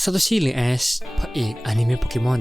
ซาโตชิหรือแอชพระเอกอนิเมะโปเกมอน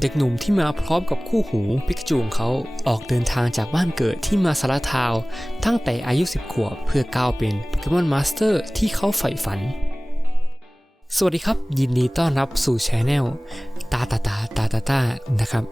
เด็กหนุ่มที่มาพร้อมกับคู่หูปิกจูของเขาออกเดินทางจากบ้านเกิดที่มาซาราทาวน์ตั้งแต่อายุ 10 ขวบเพื่อก้าวเป็นโปเกมอนมาสเตอร์ที่เขาใฝ่ฝัน สวัสดีครับ ยินดีต้อนรับสู่ช anel ตาตาตาตาตาตานะครับ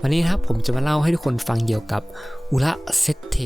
วันนี้นะครับผมจะมาเล่าให้ทุกคนฟังเกี่ยวกับอุระเซตเท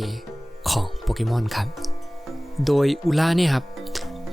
ของโปเกมอนครับ โดยอุระเนี่ยครับ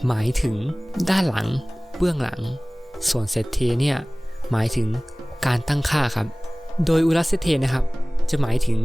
หมายถึงด้านหลัง เบื้องหลัง ส่วนเซตเทเนี่ยหมายถึงการตั้งค่าครับ โดยอุระเซตเทนะครับ จะหมายถึง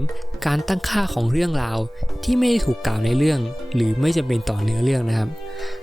การตั้งค่าของเรื่องราวที่ไม่ได้ถูกกล่าวในเรื่อง หรือไม่จำเป็นต่อเนื้อเรื่องนะครับ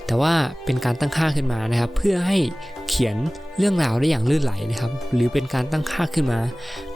แต่ว่าเป็นการตั้งค่าขึ้นมานะครับ เพื่อให้เขียนเรื่องราวได้อย่างลื่นไหลนะครับ หรือเป็นการตั้งค่าขึ้นมา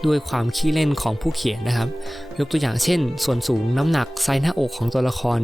ด้วยความขี้เล่นของผู้เขียนนะครับ ยกตัวอย่างเช่น ส่วนสูงน้ำหนักไซส์หน้าอกของตัวละคร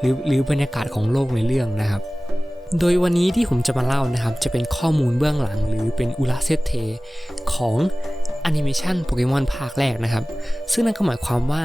หรือหรือบรรยากาศของโลกในเรื่องนะครับ โดยวันนี้ที่ผมจะมาเล่านะครับ จะเป็นข้อมูลเบื้องหลังหรือเป็นอุราเซตเทของแอนิเมชันโปเกมอนภาคแรกนะครับ ซึ่งนั่นก็หมายความว่า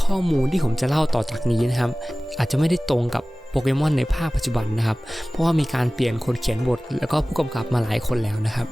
ข้อมูลที่ผมจะเล่าต่อจากนี้นะครับ อาจจะไม่ได้ตรงกับโปเกมอนในภาคปัจจุบันนะครับ เพราะว่ามีการเปลี่ยนคนเขียนบท แล้วก็ผู้กำกับมาหลายคนแล้วนะครับ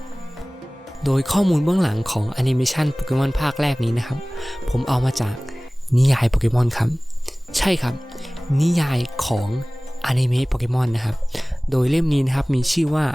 โดยข้อมูลเบื้องหลังของแอนิเมชันโปเกมอนภาคแรกนี้นะครับ ผมเอามาจากนิยายโปเกมอนครับ ใช่ครับ นิยายของอนิเมะโปเกมอนนะครับ โดยเล่มนี้นะครับมีชื่อว่า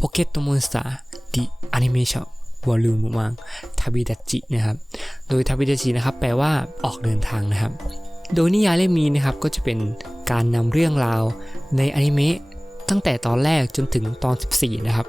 Pocket Monster The Animation Volume วังทาบิดาจินะครับ โดยทาบิดาจินะครับแปลว่าออกเดินทางนะครับ โดยนิยายเล่มนี้นะครับก็จะเป็นการนำเรื่องราวในอนิเมะตั้งแต่ตอนแรกจนถึงตอน 14 นะครับ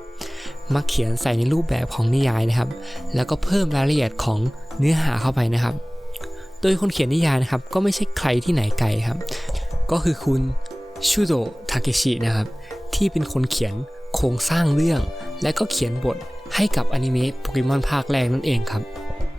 มาเขียนใส่ในรูปแบบของนิยายนะครับ แล้วก็เพิ่มรายละเอียดของเนื้อหาเข้าไปนะครับ โดยคนเขียนนิยายนะครับ ก็ไม่ใช่ใครที่ไหนไกลครับ ก็คือคุณชูโดทาเกชินะครับ ที่เป็นคนเขียนโครงสร้างเรื่อง และก็เขียนบทให้กับอนิเมะโปเกมอนภาคแรกนั่นเองครับ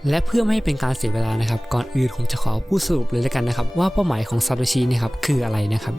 และเพื่อไม่ให้เป็นการเสียเวลานะครับ ก่อนอื่นผมจะขอพูดสรุปเลยแล้วกันนะครับ ว่าเป้าหมายของซาโตชินี่ครับคืออะไรนะครับ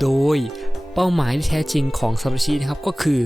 โดยเป้าหมายที่แท้จริงของซาโตชินะครับก็คือ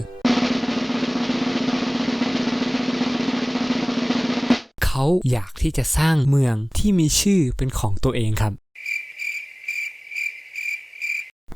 เขาอยากที่จะสร้างเมืองที่มีชื่อเป็นของตัวเองครับ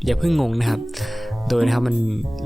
อย่าเพิ่งงงนะครับ โดยนะครับมัน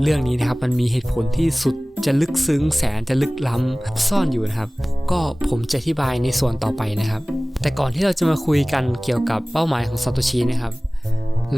เรื่องนี้นะครับมันมีเหตุผลที่สุดจะลึกซึ้งแสนจะลึกล้ำซ่อนอยู่นะครับ ก็ผมจะอธิบายในส่วนต่อไปนะครับ แต่ก่อนที่เราจะมาคุยกันเกี่ยวกับเป้าหมายของซาโตชินะครับ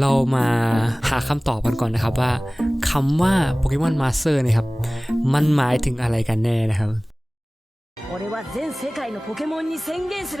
เรามาหาคำตอบกันก่อนนะครับว่าคำว่าโปเกมอนมาสเตอร์นะครับ มันหมายถึงอะไรกันแน่นะครับ俺は全世界のポケモンに宣言する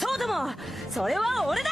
そうともそれは俺だ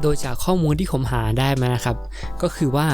โดยจากข้อมูลที่ผมหาได้มานะครับ ก็คือว่า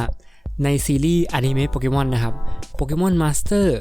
ในซีรีส์อนิเมะโปเกมอนนะครับโปเกมอนมาสเตอร์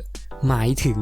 หมายถึง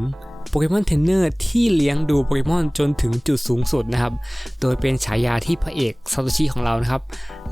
โปเกมอนเทรนเนอร์ที่เลี้ยงดูโปเกมอนจนถึงจุดสูงสุดนะครับ โดยเป็นฉายาที่พระเอกซาโตชิของเรานะครับ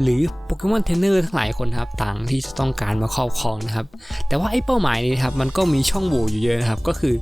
หรือโปเกมอนเทรนเนอร์ทั้งหลายคนครับต่างที่จะต้องการมาครอบครองนะครับ แต่ว่าไอ้เป้าหมายนี้นครับมันก็มีช่องโหว่อยู่เยอะนะครับ ก็คือ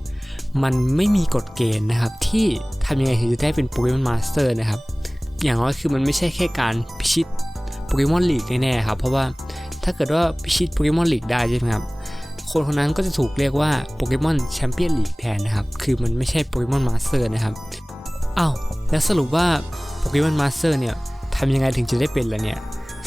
มันไม่มีกฎเกณฑ์นะครับ ที่ทำยังไงถึงจะได้เป็นโปเกมอนมาสเตอร์นะครับ อย่างน้อยคือมันไม่ใช่แค่การพิชิตโปเกมอนลีกแน่ๆครับ เพราะว่าถ้าเกิดว่าพิชิตโปเกมอนลีกได้ใช่ไหมครับ คนคนนั้นก็จะถูกเรียกว่าโปเกมอนแชมเปี้ยนลีกแทนนะครับ คือมันไม่ใช่โปเกมอนมาสเตอร์นะครับอ้าวแล้วสรุปว่าโปเกมอนมาสเตอร์เนี่ยทำยังไงถึงจะได้เป็นล่ะเนี่ย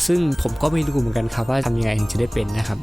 ซึ่งผมก็ไม่รู้เหมือนกันครับว่าทำยังไงถึงจะได้เป็นนะครับ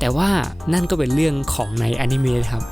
แต่ว่านั่นก็เป็นเรื่องของในอนิเมะครับ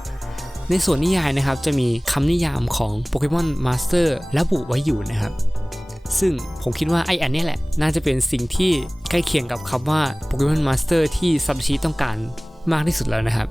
ในส่วนนิยายนะครับจะมีคำนิยามของโปเกมอนมาสเตอร์ระบุไว้อยู่นะครับ ซึ่งผมคิดว่าไออันนี้แหละ น่าจะเป็นสิ่งที่ใกล้เคียงกับคำว่าโปเกมอนมาสเตอร์ที่ซาโตชิต้องการ มากที่สุดแล้วนะครับ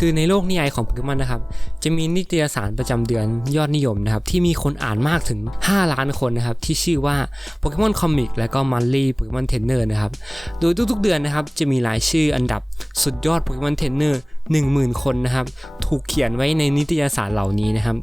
คือในโลกนิยายของโปเกมอนนะครับ จะมีนิตยสารประจำเดือนยอดนิยมนะครับ ที่มีคนอ่านมากถึง 5 ล้านคนนะครับ ที่ชื่อว่าโปเกมอนคอมิกและก็มันลี่โปเกมอนเทนเนอร์นะครับ โดยทุกๆเดือนนะครับ จะมีรายชื่ออันดับสุดยอดโปเกมอนเทนเนอร์10,000 คนนะครับ ถูกเขียนไว้ในนิตยสารเหล่านี้นะครับ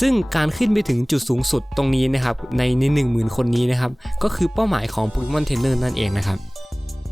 ซึ่งการขึ้นไปถึงจุดสูงสุดตรงนี้นะครับ ในในหนึ่งหมื่นคนนี้นะครับ ก็คือเป้าหมายของโปเกมอนเทนเนอร์นั่นเองนะครับ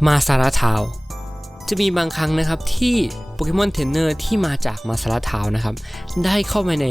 มาซาราทาว จะมีบางครั้งนะครับที่โปเกมอนเทรนเนอร์ที่มาจากมาซาราทาวนะครับ ได้เข้ามาใน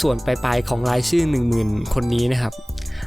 ส่วนปลายๆของรายชื่อ 10,000 คนนี้นะครับ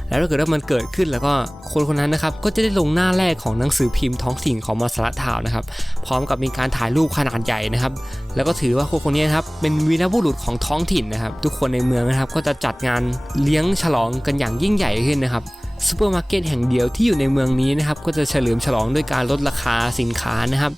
แล้วถ้าเกิดว่ามันเกิดขึ้นแล้วก็คนคนนั้นนะครับก็จะได้ลงหน้าแรกของหนังสือพิมพ์ท้องถิ่นของมาสาราทาวน์นะครับ พร้อมกับมีการถ่ายรูปขนาดใหญ่นะครับ แล้วก็ถือว่าคนคนนี้นะครับเป็นวีรบุรุษของท้องถิ่นนะครับ ทุกคนในเมืองนะครับก็จะจัดงานเลี้ยงฉลองกันอย่างยิ่งใหญ่ขึ้นนะครับ ซูเปอร์มาร์เก็ตแห่งเดียวที่อยู่ในเมืองนี้นะครับก็จะเฉลิมฉลองด้วยการลดราคาสินค้านะครับ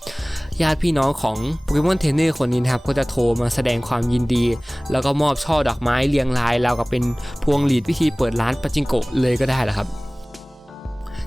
ญาติพี่น้องของโปเกมอนเทรนเนอร์คนนี้นะครับก็จะโทรมาแสดงความยินดี แล้วก็มอบช่อดอกไม้เรียงรายราวกับเป็นพวงหลีดพิธีเปิดร้านปาจิงโกะเลยก็ได้แหละครับ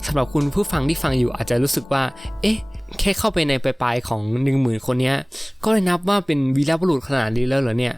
สำหรับคุณผู้ฟังที่ฟังอยู่อาจจะรู้สึกว่า เอ๊ะ แค่เข้าไปในปลายๆของ 1 0,000 คนนี้ก็เลยนับว่าเป็นวีรบุรุษขนาดนี้แล้วเหรอเนี่ย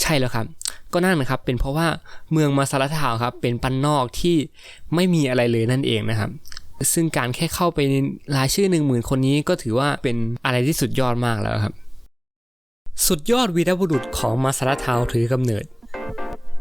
ใช่แล้วครับ ก็นั่นนะครับเป็นเพราะว่าเมืองมาซาลาทาวครับเป็นปันนอกที่ไม่มีอะไรเลยนั่นเองนะครับ ซึ่งการแค่เข้าไปในรายชื่อ1 0,000คนนี้ก็ถือว่าเป็นอะไรที่สุดยอดมากแล้วครับ สุดยอดวีรบุรุษของมาซาลาทาวถือกำเนิด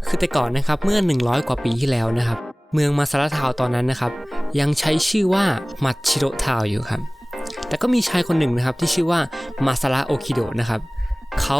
คือแต่ก่อนนะครับเมื่อ 100 กว่าปีที่แล้วนะครับ เมืองมาซาลาทาวตอนนั้นนะครับ ยังใช้ชื่อว่ามัตชิโรทาวอยู่ครับแต่ก็มีชายคนหนึ่งนะครับที่ชื่อว่ามาซาระโอคิโดนะครับเขา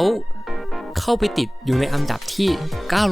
เข้าไปติดอยู่ในอันดับที่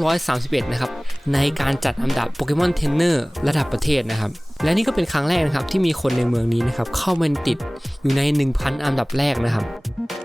931 นะครับ ในการจัดอันดับโปเกมอนเทรนเนอร์ระดับประเทศนะครับ และนี่ก็เป็นครั้งแรกนะครับที่มีคนในเมืองนี้นะครับเข้ามาติดอยู่ใน 1,000 อันดับแรกนะครับ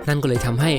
นั่นก็เลยทำให้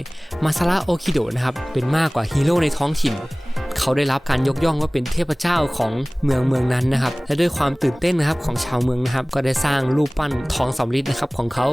มาซาระโอคิโดนะครับเป็นมากกว่าฮีโร่ในท้องถิ่น เขาได้รับการยกย่องว่าเป็นเทพเจ้าของเมืองเมืองนั้นนะครับ และด้วยความตื่นเต้นนะครับของชาวเมืองนะครับ ก็ได้สร้างรูปปั้นทองสำริดนะครับของเขา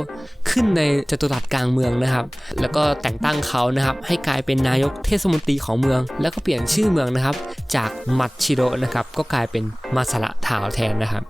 ขึ้นในจตุรัสกลางเมืองนะครับ แล้วก็แต่งตั้งเขานะครับให้กลายเป็นนายกเทศมนตรีของเมือง แล้วก็เปลี่ยนชื่อเมืองนะครับ จากมัตชิโรนะครับก็กลายเป็นมาสระถาวแทนนะครับ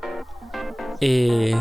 เอ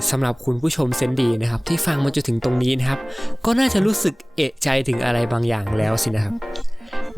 สำหรับคุณผู้ชมเซนดีนะครับ ที่ฟังมาจนถึงตรงนี้นะครับ ก็น่าจะรู้สึกเอะใจถึงอะไรบางอย่างแล้วสินะครับ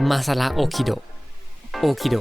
มาซาระโอคิโด โอคิโด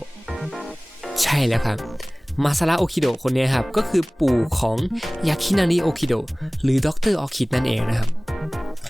ใช่แล้วครับมาซาระโอคิโดคนนี้ครับก็คือปู่ของยาคินานิโอคิโดหรือดรออคิดนั่นเองนะครับ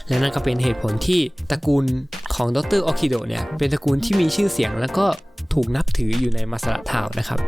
และนั่นก็เป็นเหตุผลที่ตระกูลของดรออคิโดเนี่ยเป็นตระกูลที่มีชื่อเสียงแล้วก็ถูกนับถืออยู่ในมาซาระทาวนะครับ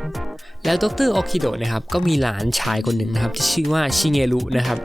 แล้วดรออคิโดนะครับก็มีหลานชายคนหนึ่งนะครับที่ชื่อว่าชิเงรุนะครับ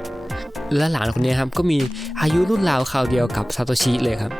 และหลานคนนี้ครับก็มีอายุรุ่นราวคราวเดียวกับซาโตชิเลยครับ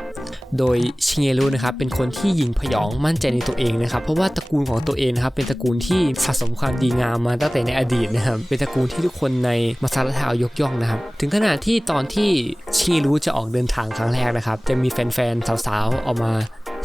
โดยชิเงรุนะครับเป็นคนที่หยิงพยองมั่นใจในตัวเองนะครับเพราะว่าตระกูลของตัวเองนะครับเป็นตระกูลที่สะสมความดีงามมาตั้งแต่ในอดีตนะครับเป็นตระกูลที่ทุกคนในมาซาลาทาวยกย่องนะครับถึงขนาดที่ตอนที่ชิเงรุจะออกเดินทางครั้งแรกนะครับจะมีแฟนๆสาวๆออกมา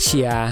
เชียร์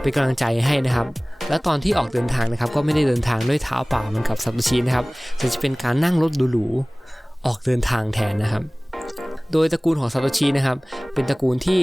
เป็นกำลังใจให้นะครับแล้วตอนที่ออกเดินทางนะครับก็ไม่ได้เดินทางด้วยเท้าเปล่าเหมือนกับซาโตชินะครับแต่จะเป็นการนั่งรถหรูออกเดินทางแทนนะครับ โดยตระกูลของซาโตชินะครับเป็นตระกูลที่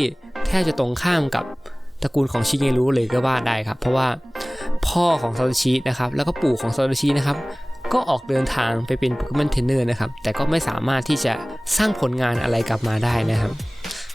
แทบจะตรงข้ามกับตระกูลของชิเงรุเลยก็ว่าได้ครับ เพราะว่าพ่อของซาโตชินะครับแล้วก็ปู่ของซาโตชินะครับก็ออกเดินทางไปเป็นโปเกมอนเทรนเนอร์นะครับแต่ก็ไม่สามารถที่จะสร้างผลงานอะไรกลับมาได้นะครับ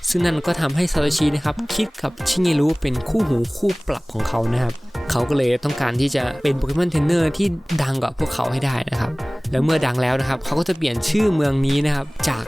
ซึ่งนั่นก็ทำให้ซาโตชินะครับคิดกับชิเงรุเป็นคู่หูคู่ปรับของเขานะครับเขาก็เลยต้องการที่จะเป็นโปเกมอนเทรนเนอร์ที่ดังกว่าพวกเขาให้ได้นะครับแล้วเมื่อดังแล้วนะครับเขาก็จะเปลี่ยนชื่อเมืองนี้นะครับจาก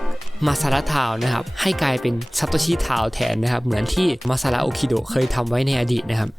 มาซาระทาวนะครับให้กลายเป็นซาโตชิทาวแทนนะครับเหมือนที่มาซาระโอคิโดเคยทำไว้ในอดีตนะครับ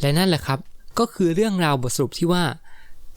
และนั่นแหละครับก็คือเรื่องราวบทสรุปที่ว่า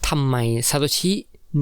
ทำไมซาโตชิ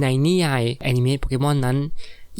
ในนิยายแอนิเมะโปเกมอนนั้น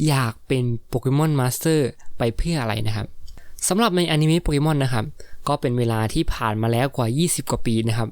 อยากเป็นโปเกมอนมาสเตอร์ไปเพื่ออะไรนะครับสำหรับในอนิเมะโปเกมอนนะครับก็เป็นเวลาที่ผ่านมาแล้วกว่า 20 กว่าปีนะครับ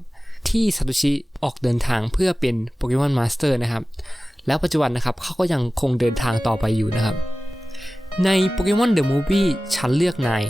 ที่ซาโตชิออกเดินทางเพื่อเป็นโปเกมอนมาสเตอร์นะครับ แล้วปัจจุบันนะครับเขาก็ยังคงเดินทางต่อไปอยู่นะครับ ในโปเกมอนเดอะมูฟวี่ฉันเลือกนาย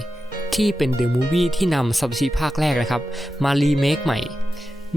ที่เป็นเดอะมูฟวี่ที่นำซาโตชิภาคแรกนะครับ มารีเมคใหม่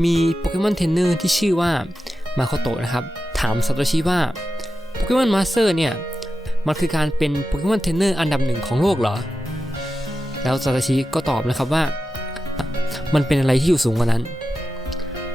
มีโปเกมอนเทรนเนอร์ที่ชื่อว่ามาโคโตะนะครับ ถามซาโตชิว่าโปเกมอนมาสเตอร์เนี่ย มันคือการเป็นโปเกมอนเทรนเนอร์อันดับหนึ่งของโลกเหรอ แล้วซาโตชิก็ตอบนะครับว่า มันเป็นอะไรที่อยู่สูงกว่านั้น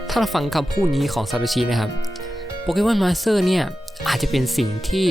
ถ้าเราฟังคำพูดนี้ของซาโตชินะครับโปเกมอนมาสเตอร์เนี่ยอาจจะเป็นสิ่งที่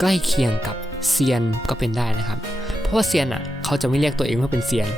ใกล้เคียงกับ เซียนก็เป็นได้นะครับ เพราะว่าเซียนอะเขาจะไม่เรียกตัวเองว่าเป็นเซียน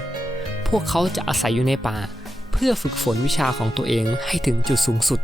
พวกเขาจะอาศัยอยู่ในป่า เพื่อฝึกฝนวิชาของตัวเองให้ถึงจุดสูงสุด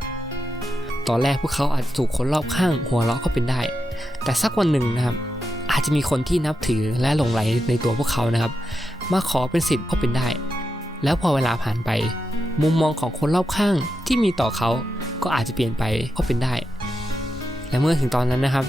ตอนแรกพวกเขาอาจจะถูกคนรอบข้างหัวเราะก็เป็นได้ แต่สักวันหนึ่งนะครับ อาจจะมีคนที่นับถือและหลงไหลในตัวพวกเขานะครับ มาขอเป็นสิทธิ์ก็เป็นได้ แล้วพอเวลาผ่านไป มุมมองของคนรอบข้างที่มีต่อเขาก็อาจจะเปลี่ยนไปก็เป็นได้ และเมื่อถึงตอนนั้นนะครับ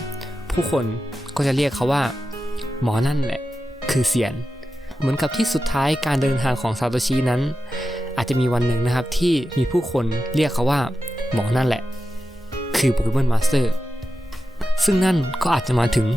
ผู้คน ก็จะเรียกเขาว่า หมอนั่นแหละ คือเซียน เหมือนกับที่สุดท้ายการเดินทางของซาโตชินั้น อาจจะมีวันหนึ่งนะครับที่มีผู้คนเรียกเขาว่า หมอนั่นแหละ คือโปเกมอนมาสเตอร์ซึ่งนั่นก็อาจจะมาถึง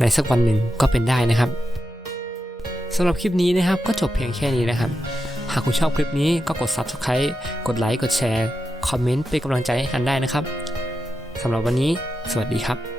ในสักวันหนึ่งก็เป็นได้นะครับสำหรับคลิปนี้นะครับก็จบเพียงแค่นี้นะครับ หากคุณชอบคลิปนี้ก็กด subscribe กดไลค์กดแชร์ คอมเมนต์เป็นกำลังใจให้กันได้นะครับสำหรับวันนี้ สวัสดีครับ